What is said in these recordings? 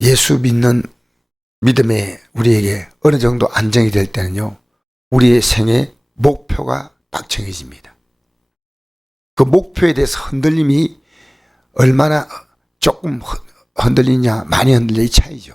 예수 믿는 믿음에 우리에게 어느 정도 안정이 될 때는요, 우리의 생애 목표가 딱 정해집니다. 그 목표에 대해서 흔들림이 얼마나 조금 흔- 흔들리냐, 많이 이 차이죠.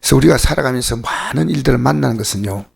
그래서 우리가 살아가면서 많은 일들을 만나는 것은요,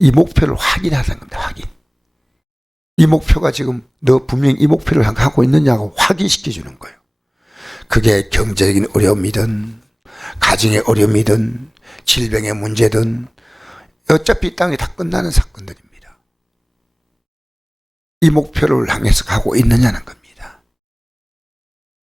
이 목표를 확인하는 겁니다, 확인. 이 목표가 지금 너 분명히 이 목표를 하고 있느냐고 확인시켜 주는 거예요. 그게 경제적인 어려움이든, 가정의 어려움이든, 질병의 문제든, 어차피 이 땅에 다 끝나는 사건들입니다. 이 목표를 향해서 가고 있느냐는 겁니다.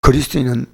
그리스도인은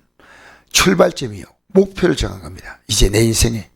출발점이요. 목표를 정한 겁니다. 이제 내 인생에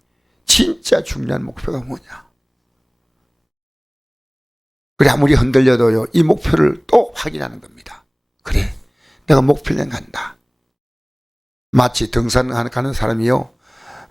진짜 중요한 목표가 뭐냐. 그래, 아무리 흔들려도요, 이 목표를 또 확인하는 겁니다. 그래, 내가 목표를 간다. 마치 등산하는 가는 사람이요,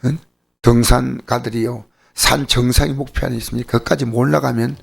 응? 등산가들이요, 산 정상이 목표 안에 있습니까? 거기까지 못 올라가면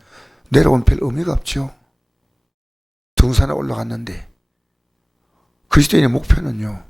내려온 별 의미가 없죠. 등산에 올라갔는데, 그리스도인의 목표는요,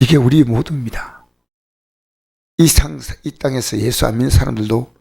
이게 우리 모두입니다. 이 상, 이 땅에서 예수 안 믿는 사람들도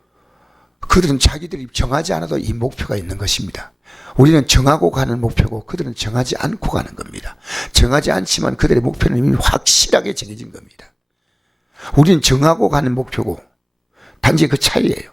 그들은 자기들이 정하지 않아도 이 목표가 있는 것입니다. 우리는 정하고 가는 목표고 그들은 정하지 않고 가는 겁니다. 정하지 않지만 그들의 목표는 이미 확실하게 정해진 겁니다. 우리는 정하고 가는 목표고 단지 그 차이예요.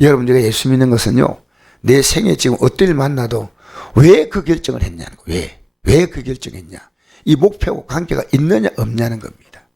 여러분 제가 예수 믿는 것은요. 내 생에 지금 일 만나도 왜 그 결정을 했냐는 거. 왜? 왜 그 결정했냐? 이 목표하고 관계가 있느냐 없냐는 겁니다.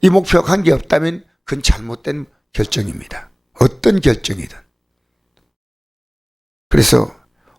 이 목표와 관계 없다면 그건 잘못된 결정입니다. 어떤 결정이든. 그래서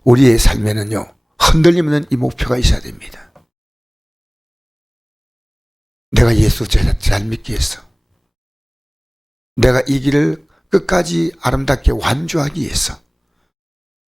우리의 삶에는요, 흔들림 없는 이 목표가 있어야 됩니다. 내가 예수 잘, 잘 믿기 위해서. 내가 이 길을 끝까지 아름답게 완주하기 위해서.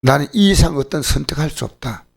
나는 이 이상 어떤 선택할 수 없다.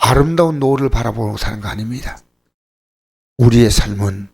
아름다운 노을을 바라보고 사는 거 아닙니다. 우리의 삶은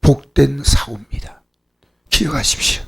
복된 사고입니다. 기억하십시오.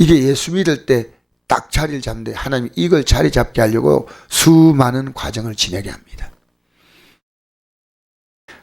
이게 예수 믿을 때 딱 자리를 잡는데 하나님 이걸 자리 잡게 하려고 수많은 과정을 지내게 합니다.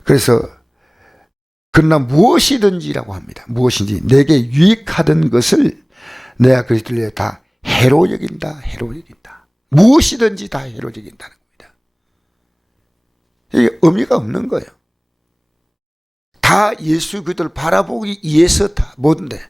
그래서 그러나 무엇이든지라고 합니다. 무엇인지 내게 유익하던 것을 내가 그리스도를 위해 다 해로 여긴다. 해로 여긴다. 무엇이든지 다 해로 여긴다는 겁니다. 이게 의미가 없는 거예요. 다 예수 그리스도를 바라보기 위해서 다 뭐든데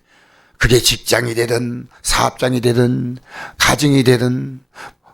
그게 직장이 되든 사업장이 되든 가정이 되든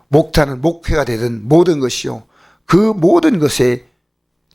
목타는 목회가 되든 모든 것이요. 그 모든 것에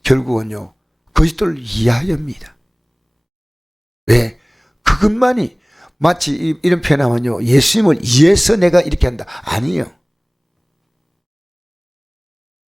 결국은요. 그리스도를 위하여입니다. 왜? 그것만이 마치 이- 이런 표현하면요. 예수님을 위해서 내가 이렇게 한다. 아니에요.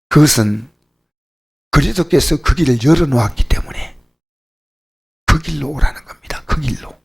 그것은 그리스도께서 그 길을 열어놓았기 때문에 그 길로 오라는 겁니다. 그 길로.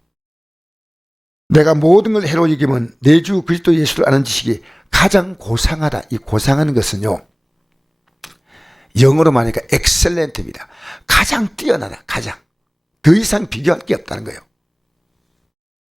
내가 모든 걸 해로 이기면 내 주 그리스도 예수를 아는 지식이 가장 고상하다. 이 고상한 것은요. 영어로 말하니까 엑셀렌트입니다. 가장 뛰어나다. 가장. 더 이상 비교할 게 없다는 거예요.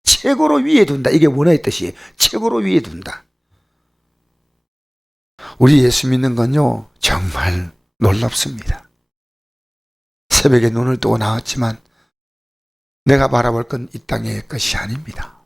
최고로 위에 둔다. 이게 원어의 뜻이에요. 최고로 위에 둔다. 우리 예수 믿는 건요. 정말 놀랍습니다. 새벽에 눈을 뜨고 나왔지만 내가 바라볼 건 이 땅의 것이 아닙니다.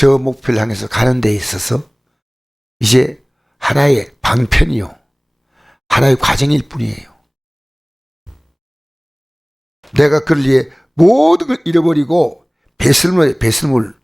저 목표를 향해서 가는 데 있어서 이제 하나의 방편이요. 하나의 과정일 뿐이에요. 내가 그를 위해 모든 걸 잃어버리고 배설물, 배설물,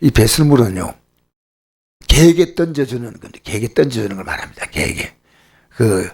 이 배설물은요, 개에게 던져주는 건데, 개에게 던져주는 걸 말합니다. 개에게. 그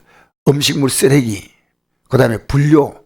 음식물 쓰레기, 그 다음에 분료,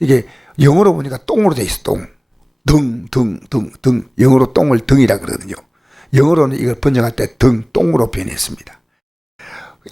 이게 영어로 보니까 똥으로 돼 있어, 똥. 등, 등, 등, 등. 영어로 똥을 등이라 그러거든요. 영어로는 이걸 번역할 때 등, 똥으로 표현했습니다.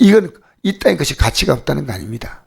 이건 이 땅의 것이 가치가 없다는 거 아닙니다.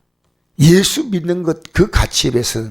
예수 믿는 것, 그 가치에 비해서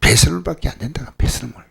배설물밖에 안 된다. 배설물.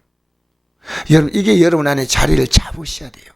여러분, 이게 여러분 안에 자리를 잡으셔야 돼요.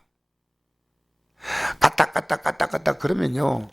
까딱까딱 까딱까딱 그러면요.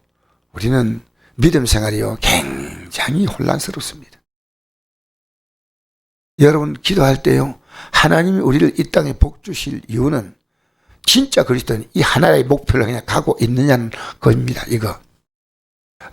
우리는 믿음 생활이요. 굉장히 혼란스럽습니다. 여러분 기도할 때요. 하나님이 우리를 이 땅에 복 주실 이유는 진짜 그리스도는 이 하나의 목표를 그냥 가고 있느냐는 겁니다. 이거.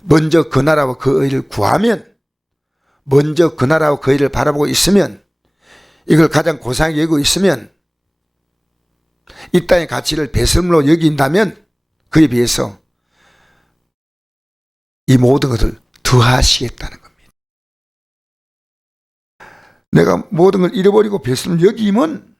먼저 그 나라와 그 의를 구하면 먼저 그 나라와 그 일을 바라보고 있으면 이걸 가장 고상하게 여기고 있으면 이 땅의 가치를 배설물로 여긴다면 그에 비해서 이 모든 것을 더하시겠다는. 내가 모든 걸 잃어버리고 배설물 여기면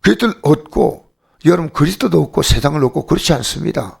그리스도를 얻고 여러분 그리스도도 얻고 세상을 얻고 그렇지 않습니다.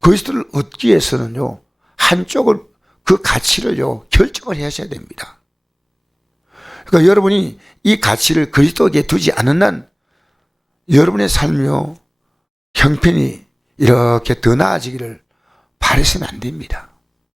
그리스도를 얻기 위해서는요 한쪽을 그 가치를요 결정을 하셔야 됩니다. 그러니까 여러분이 이 가치를 그리스도에게 두지 않은 한 여러분의 삶이요 형편이 이렇게 더 나아지기를 바라시면 안 됩니다.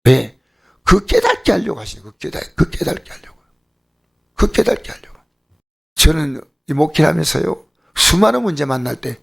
왜? 그 깨닫게 하려고 하시는 그 깨닫 그 깨닫게 하려고 그 깨닫게 하려고 저는 이 목회를 하면서요 수많은 문제 만날 때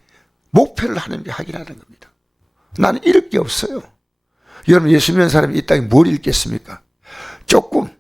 목표를 하는 게 확인하는 겁니다. 나는 잃을 게 없어요. 여러분 예수 믿는 사람이 이 땅에 뭘 잃겠습니까? 조금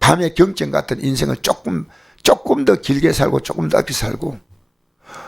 밤의 경쟁 같은 인생을 조금 조금 더 길게 살고 조금 더 짧게 살고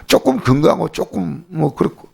조금 건강하고 조금 뭐 그렇고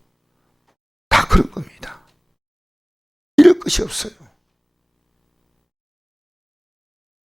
다 그런 겁니다. 잃을 것이 없어요.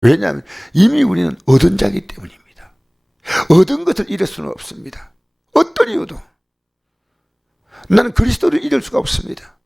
왜냐하면 이미 우리는 얻은 자기 때문입니다. 얻은 것을 잃을 수는 없습니다. 어떤 이유도 나는 그리스도를 잃을 수가 없습니다.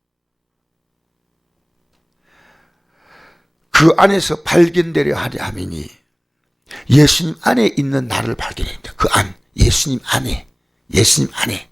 그 안에서 발견되려 하려 함이니 예수님 안에 있는 나를 발견합니다. 그 안, 예수님 안에, 예수님 안에.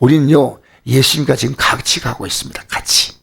우리는요, 예수님과 지금 같이 가고 있습니다. 같이.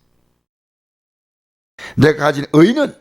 내가 가진 의는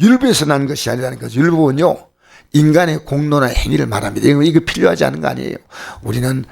율법에서 난 것이 아니라는 거죠. 율법은요, 인간의 공로나 행위를 말합니다. 이거, 필요하지 않은 거 아니에요. 우리는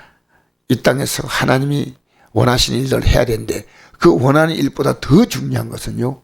이 땅에서 하나님이 원하시는 일들을 해야 되는데 그 원하는 일보다 더 중요한 것은요,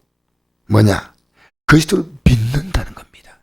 뭐냐? 그리스도를 믿는다는 겁니다.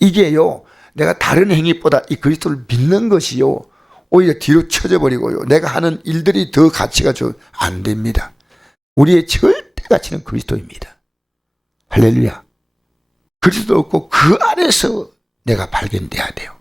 이게요, 내가 다른 행위보다 이 그리스도를 믿는 것이요, 오히려 뒤로 쳐져 버리고요. 내가 하는 일들이 더 가치가 좀 안 됩니다. 우리의 절대 가치는 그리스도입니다. 할렐루야. 그리스도 없고 그 안에서 내가 발견돼야 돼요.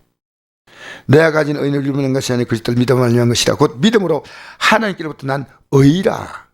내가 가진 의를 이루는 것이 아니라 그리스도를 믿음을 위한 것이라 곧 믿음으로 하나님께로부터 난 의라.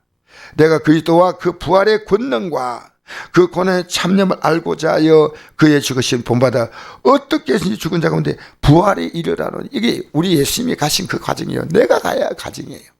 내가 그리스도와 그 부활의 권능과 그 고난의 참념을 알고자 하여 그의 죽으신 본받아 어떻게 해서든지 죽은 자 가운데 부활에 이르라는 이게 우리 예수님이 가신 그 과정이에요. 내가 가야 할 과정이에요.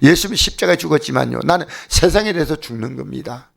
예수님이 십자가에 죽었지만요. 나는 세상에 대해서 죽는 겁니다.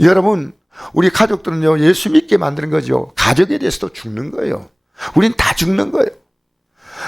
여러분, 우리 가족들은요, 예수 믿게 만드는 거죠. 가족에 대해서도 죽는 거예요. 우린 다 죽는 거예요.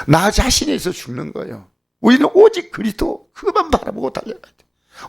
나 자신에 대해서 죽는 거예요. 우리는 오직 그리스도, 그것만 바라보고 달려가야 돼.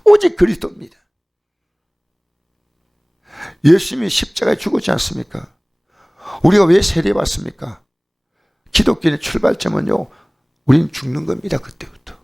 오직 그리스도입니다. 예수님이 십자가에 죽었지 않습니까? 우리가 왜 세례받습니까? 기독교의 출발점은요, 우린 죽는 겁니다, 그때부터.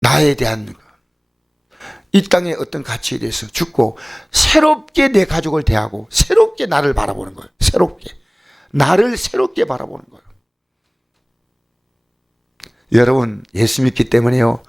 나에 대한 것. 이 땅의 어떤 가치에 대해서 죽고 새롭게 내 가족을 대하고 새롭게 나를 바라보는 거예요. 새롭게. 나를 새롭게 바라보는 거예요. 여러분, 예수 믿기 때문에요.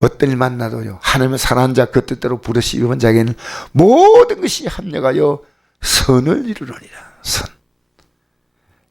어떤 일 만나도요. 하나님의 사랑하는 자, 그 뜻대로 부르시는 자에게는 모든 것이 합력하여 선을 이루느니라. 선.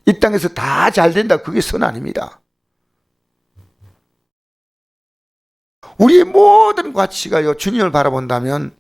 이 땅에서 다 잘 된다. 그게 선 아닙니다. 우리의 모든 가치가요, 주님을 바라본다면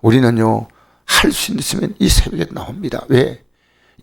우리는요, 할 수 있으면 이 새벽에 나옵니다. 왜?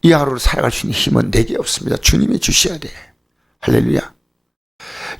이 하루를 살아갈 수 있는 힘은 내게 없습니다. 주님이 주셔야 돼. 할렐루야.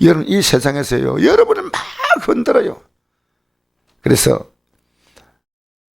여러분, 이 세상에서요, 여러분은 막 흔들어요. 그래서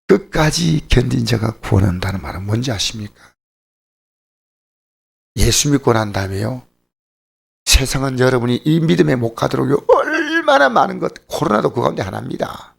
끝까지 견딘 자가 구원한다는 말은 뭔지 아십니까? 예수 믿고 난 다음에요. 세상은 여러분이 이 믿음에 못 가도록 얼마나 많은 것, 코로나도 그 가운데 하나입니다.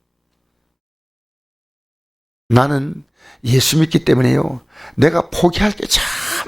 나는 예수 믿기 때문에요. 내가 포기할 게 참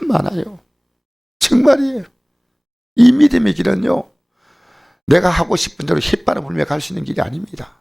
많아요. 정말이에요. 이 믿음의 길은요. 내가 하고 싶은 대로 휘바람 불며 갈 수 있는 길이 아닙니다.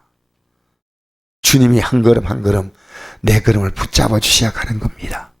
주님이 한 걸음 한 걸음 내 걸음을 붙잡아 주셔야 가는 겁니다.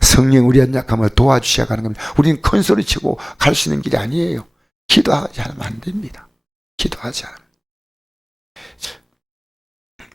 성령 우리 연약함을 도와주셔야 가는 겁니다. 우리는 큰 소리 치고 갈 수 있는 길이 아니에요. 기도하지 않으면 안 됩니다. 기도하지.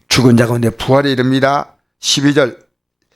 죽은 자 가운데 부활에 이릅니다. 12절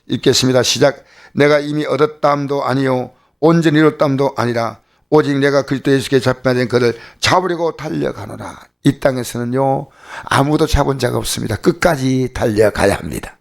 읽겠습니다. 시작. 내가 이미 얻었담도 아니요 온전히 이뤘담도 아니라 오직 내가 그리스도 예수께 잡혀된 그를 잡으려고 달려가노라. 이 땅에서는요 아무도 잡은 자가 없습니다. 끝까지 달려가야 합니다.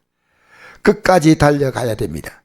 끝까지 달려가야 됩니다.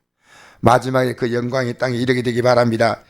마지막에 그 영광의 땅에 이르게 되기 바랍니다.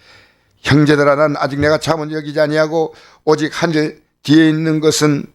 형제들아 난 아직 내가 참은 여기지 아니하고 오직 하늘 뒤에 있는 것은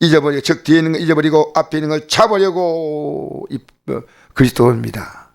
잊어버려 즉 뒤에 있는 걸 잊어버리고 앞에 있는 걸 차버리고 이 어, 그리스도입니다.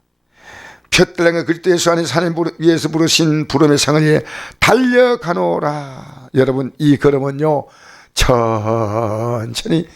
푯들랭을 그리스도 예수 안에 산을 부르- 위에서 부르신 부름의 상을 위해 달려가노라. 여러분 이 걸음은요 천천히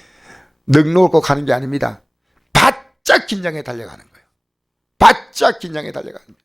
넉넉고 가는 게 아닙니다. 바짝 긴장해 달려가는 거예요. 바짝 긴장해 달려가는 거예요.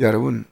여러분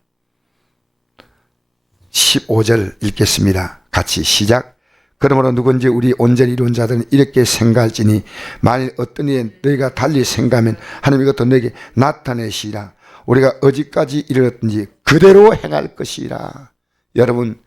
15절 읽겠습니다. 같이 시작. 그러므로 누군지 우리 온전히 이룬 자들은 이렇게 생각할지니 만일 어떤 이에 너희가 달리 생각하면 하나님 이것도 너에게 나타내시라. 우리가 어디까지 이르렀든지 그대로 행할 것이라. 여러분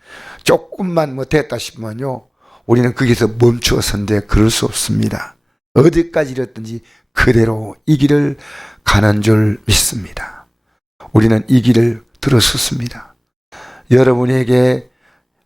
조금만 뭐 됐다 싶으면요. 우리는 거기서 멈추어선데 그럴 수 없습니다. 어디까지 이르렀든지 그대로 이 길을 가는 줄 믿습니다. 우리는 이 길을 들어섰습니다. 여러분에게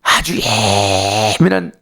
아주 예민한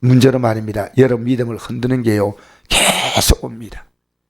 문제로 말입니다. 여러분 믿음을 흔드는 게요. 계속 옵니다.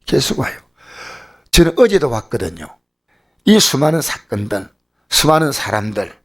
계속 와요. 저는 어제도 왔거든요. 이 수많은 사건들, 수많은 사람들.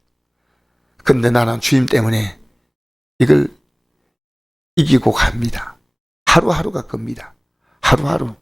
근데 나는 주님 때문에 이걸 이기고 갑니다. 하루하루가 겁니다. 하루하루.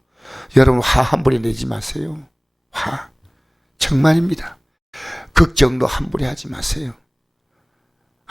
여러분 화 함부로 내지 마세요. 화. 정말입니다. 걱정도 함부로 하지 마세요.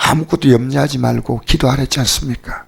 아무것도 염려하지 말고 기도하랬지 않습니까?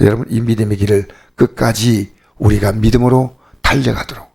여러분 이 믿음의 길을 끝까지 우리가 믿음으로 달려가도록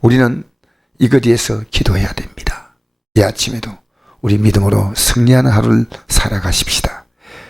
우리는 위해서 기도해야 됩니다. 이 아침에도 우리 믿음으로 승리하는 하루를 살아가십시다.